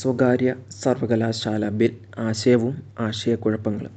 സ്വകാര്യ സർവകലാശാല ബിൽ ആശയവും ആശയക്കുഴപ്പങ്ങളും.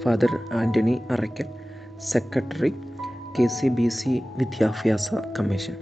Father Antony Arackal secretary K C B C വിദ്യാഭ്യാസ കമ്മീഷൻ.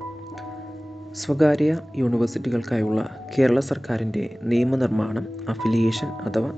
സ്വകാര്യ യൂണിവേഴ്സിറ്റികൾക്കായുള്ള കേരള സർക്കാരിന്റെ നിയമനിർമ്മാണം അഫിലിയേഷൻ അഥവാ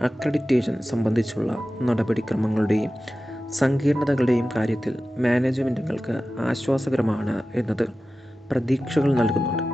അക്രഡിറ്റേഷൻ സംബന്ധിച്ചുള്ള നടപടിക്രമങ്ങളുടെയും സങ്കീർണതകളുടെയും കാര്യത്തിൽ മാനേജ്മെന്റുകൾക്ക് ആശ്വാസകരമാണ് എന്നത് പ്രതീക്ഷകൾ നൽകുന്നുണ്ട്.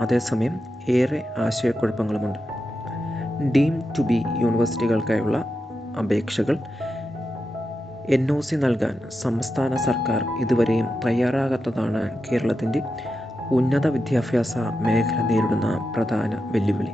അതേസമയം ഏറെ ആശയക്കുഴപ്പങ്ങളുമുണ്ട്. ഡീം ടു ബി യൂണിവേഴ്സിറ്റികൾക്കായുള്ള അപേക്ഷകൾ എൻ ഒ സി നൽകാൻ സംസ്ഥാന സർക്കാർ ഇതുവരെയും തയ്യാറാകാത്തതാണ് കേരളത്തിന്റെ ഉന്നത വിദ്യാഭ്യാസ മേഖല നേരിടുന്ന പ്രധാന വെല്ലുവിളി.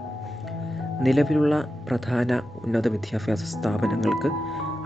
നിലവിലുള്ള പ്രധാന ഉന്നത വിദ്യാഭ്യാസ സ്ഥാപനങ്ങൾക്ക്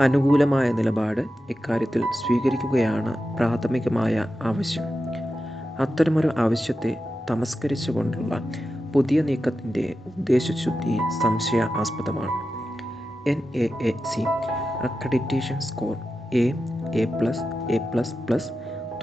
അനുകൂലമായ നിലപാട് ഇക്കാര്യത്തിൽ സ്വീകരിക്കുകയാണ് പ്രാഥമികമായ ആവശ്യം. അത്തരമൊരു ആവശ്യത്തെ തമസ്കരിച്ചുകൊണ്ടുള്ള പുതിയ നീക്കത്തിന്റെ ഉദ്ദേശശുദ്ധി സംശയാസ്പദമാണ്. N A A C accreditation score A A plus A plus plus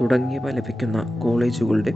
തുടങ്ങിയവ ലഭിക്കുന്ന കോളേജുകളുടെ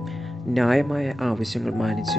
ന്യായമായ ആവശ്യങ്ങൾ മാനിച്ച്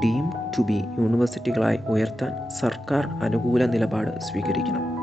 ഡീം ടു ബി യൂണിവേഴ്സിറ്റികളായി ഉയർത്താൻ സർക്കാർ അനുകൂല നിലപാട് സ്വീകരിക്കണം.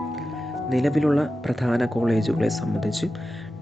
നിലവിലുള്ള പ്രധാന കോളേജുകളെ സംബന്ധിച്ച്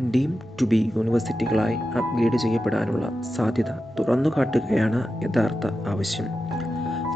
ഡീം ടു ബി യൂണിവേഴ്സിറ്റികളായി അപ്ഗ്രേഡ് ചെയ്യപ്പെടാനുള്ള സാധ്യത തുറന്നുകാട്ടുകയാണ് യഥാർത്ഥ ആവശ്യം.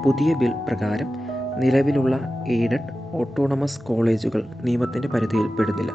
പുതിയ ബിൽ പ്രകാരം നിലവിലുള്ള എയ്ഡഡ് ഓട്ടോണമസ് കോളേജുകൾ നിയമത്തിന്റെ പരിധിയിൽപ്പെടുന്നില്ല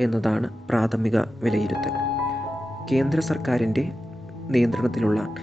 എന്നതാണ് പ്രാഥമിക വിലയിരുത്തൽ. കേന്ദ്ര സർക്കാരിന്റെ നിയന്ത്രണത്തിലുള്ള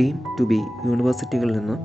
ഡീം ടു ബി യൂണിവേഴ്സിറ്റികളിൽ നിന്ന്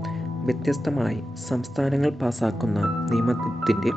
വ്യത്യസ്തമായി സംസ്ഥാനങ്ങൾ പാസാക്കുന്ന നിയമത്തിന്റെ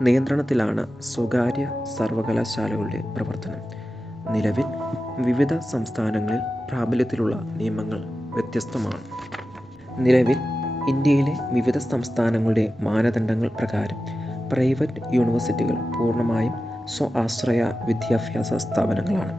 നിയന്ത്രണത്തിലാണ് സ്വകാര്യ സർവകലാശാലകളുടെ പ്രവർത്തനം. നിലവിൽ വിവിധ സംസ്ഥാനങ്ങളിൽ പ്രാബല്യത്തിലുള്ള നിയമങ്ങൾ വ്യത്യസ്തമാണ്. നിലവിൽ ഇന്ത്യയിലെ വിവിധ സംസ്ഥാനങ്ങളുടെ മാനദണ്ഡങ്ങൾ പ്രകാരം പ്രൈവറ്റ് യൂണിവേഴ്സിറ്റികൾ പൂർണമായും സ്വാശ്രയ വിദ്യാഭ്യാസ സ്ഥാപനങ്ങളാണ്.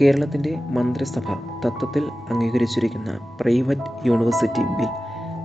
കേരളത്തിന്റെ മന്ത്രിസഭ തത്വത്തിൽ അംഗീകരിച്ചിരിക്കുന്ന പ്രൈവറ്റ് യൂണിവേഴ്സിറ്റി ബിൽ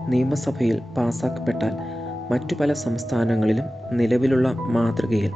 നിയമസഭയിൽ പാസാക്കപ്പെട്ടാൽ മറ്റു പല സംസ്ഥാനങ്ങളിലും നിലവിലുള്ള മാതൃകയിൽ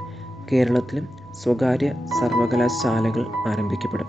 കേരളത്തിലും സ്വകാര്യ സർവകലാശാലകൾ ആരംഭിക്കപ്പെടും.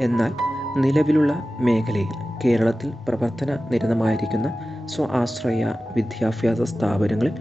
എന്നാൽ നിലവിലുള്ള മേഖലയിൽ കേരളത്തിൽ പ്രവർത്തന നിരതമായിരിക്കുന്ന സ്വ ആശ്രയ വിദ്യാഭ്യാസ സ്ഥാപനങ്ങളിൽ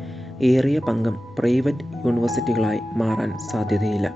ഏറിയ പങ്കും പ്രൈവറ്റ് യൂണിവേഴ്സിറ്റികളായി മാറാൻ സാധ്യതയില്ല.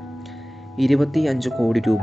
ഇരുപത്തിയഞ്ച് കോടി രൂപ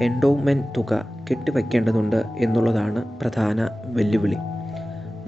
എൻഡോമെന്റ് തുക കെട്ടിവയ്ക്കേണ്ടതുണ്ട് എന്നുള്ളതാണ് പ്രധാന വെല്ലുവിളി.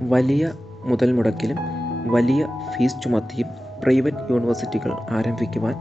വലിയ മുതൽ മുടക്കിലും വലിയ ഫീസ് ചുമത്തിയും പ്രൈവറ്റ് യൂണിവേഴ്സിറ്റികൾ ആരംഭിക്കുവാൻ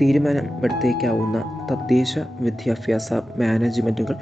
തീരുമാനമെടുത്തേക്കാവുന്ന തദ്ദേശ വിദ്യാഭ്യാസ മാനേജ്മെന്റുകൾ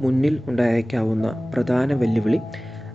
മുന്നിൽ ഉണ്ടായേക്കാവുന്ന പ്രധാന വെല്ലുവിളി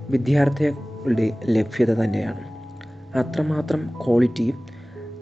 വിദ്യാർത്ഥികളുടെ ലഭ്യത തന്നെയാണ്. അത്രമാത്രം ക്വാളിറ്റിയും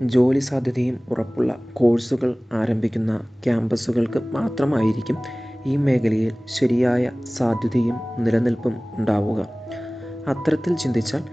ജോലി സാധ്യതയും ഉറപ്പുള്ള കോഴ്സുകൾ ആരംഭിക്കുന്ന ക്യാമ്പസുകൾക്ക് മാത്രമായിരിക്കും ഈ മേഖലയിൽ ശരിയായ സാധ്യതയും നിലനിൽപ്പും ഉണ്ടാവുക. അത്തരത്തിൽ ചിന്തിച്ചാൽ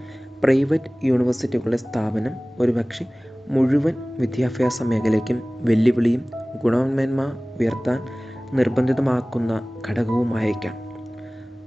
പ്രൈവറ്റ് യൂണിവേഴ്സിറ്റികളുടെ സ്ഥാപനം ഒരുപക്ഷെ മുഴുവൻ വിദ്യാഭ്യാസ മേഖലയ്ക്കും വെല്ലുവിളിയും ഗുണമേന്മ ഉയർത്താൻ നിർബന്ധിതമാക്കുന്ന ഘടകവുമായേക്കാം.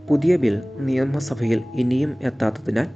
പുതിയ ബിൽ നിയമസഭയിൽ ഇനിയും എത്താത്തതിനാൽ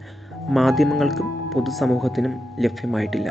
മാധ്യമങ്ങൾക്കും പൊതുസമൂഹത്തിനും ലഭ്യമായിട്ടില്ല.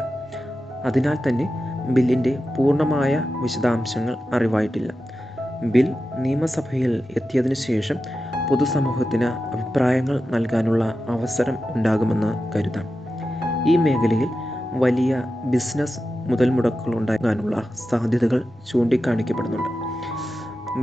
അതിനാൽ തന്നെ ബില്ലിന്റെ പൂർണമായ വിശദാംശങ്ങൾ അറിവായിട്ടില്ല. ബിൽ നിയമസഭയിൽ എത്തിയതിനു ശേഷം പൊതുസമൂഹത്തിന് അഭിപ്രായങ്ങൾ നൽകാനുള്ള അവസരം ഉണ്ടാകുമെന്ന് കരുതാം. ഈ മേഖലയിൽ വലിയ ബിസിനസ് മുതൽ മുടക്കുകൾ ഉണ്ടാകാനുള്ള സാധ്യതകൾ ചൂണ്ടിക്കാണിക്കപ്പെടുന്നുണ്ട്.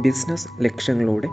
ബിസിനസ് ലക്ഷ്യങ്ങളോടെ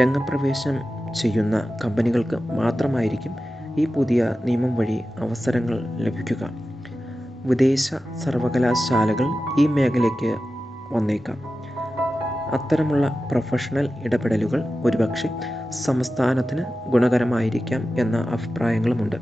രംഗപ്രവേശം ചെയ്യുന്ന കമ്പനികൾക്ക് മാത്രമായിരിക്കും ഈ പുതിയ നിയമം വഴി അവസരങ്ങൾ ലഭിക്കുക. വിദേശ സർവകലാശാലകൾ ഈ മേഖലയ്ക്ക് വന്നേക്കാം. അത്തരമുള്ള പ്രൊഫഷണൽ ഇടപെടലുകൾ ഒരുപക്ഷെ സംസ്ഥാനത്തിന് ഗുണകരമായിരിക്കാം എന്ന അഭിപ്രായങ്ങളുമുണ്ട്.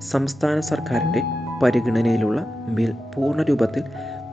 സംസ്ഥാന സർക്കാരിന്റെ പരിഗണനയിലുള്ള ബിൽ പൂർണ രൂപത്തിൽ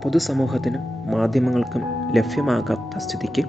പൊതുസമൂഹത്തിനും മാധ്യമങ്ങൾക്കും ലഭ്യമാകാത്ത സ്ഥിതിക്ക്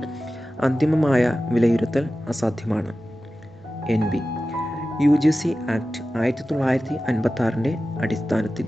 അന്തിമമായ വിലയിരുത്തൽ അസാധ്യമാണ്. N B U G C act ആയിരത്തി തൊള്ളായിരത്തി അൻപത്തി ആറിന്റെ അടിസ്ഥാനത്തിൽ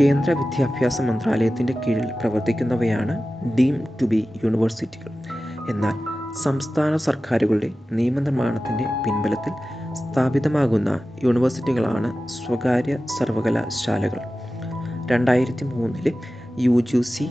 കേന്ദ്ര വിദ്യാഭ്യാസ മന്ത്രാലയത്തിന്റെ കീഴിൽ പ്രവർത്തിക്കുന്നവയാണ് ഡീം ടു ബി യൂണിവേഴ്സിറ്റികൾ. എന്നാൽ സംസ്ഥാന സർക്കാരുകളുടെ നിയമനിർമ്മാണത്തിന്റെ പിൻബലത്തിൽ സ്ഥാപിതമാകുന്ന യൂണിവേഴ്സിറ്റികളാണ് സ്വകാര്യ സർവകലാശാലകൾ. രണ്ടായിരത്തി മൂന്നിലെ യു ജി സി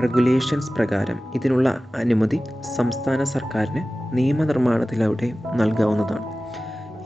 റെഗുലേഷൻസ് പ്രകാരം ഇതിനുള്ള അനുമതി സംസ്ഥാന സർക്കാരിന് നിയമനിർമ്മാണത്തിലൂടെ നൽകാവുന്നതാണ്.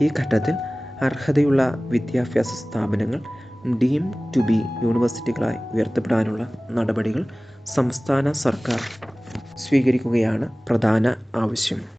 ഈ ഘട്ടത്തിൽ അർഹതയുള്ള വിദ്യാഭ്യാസ സ്ഥാപനങ്ങൾ ഡീം ടു ബി യൂണിവേഴ്സിറ്റികളായി ഉയർത്തപ്പെടാനുള്ള നടപടികൾ സംസ്ഥാന സർക്കാർ സ്വീകരിക്കുകയാണ് പ്രധാന ആവശ്യം.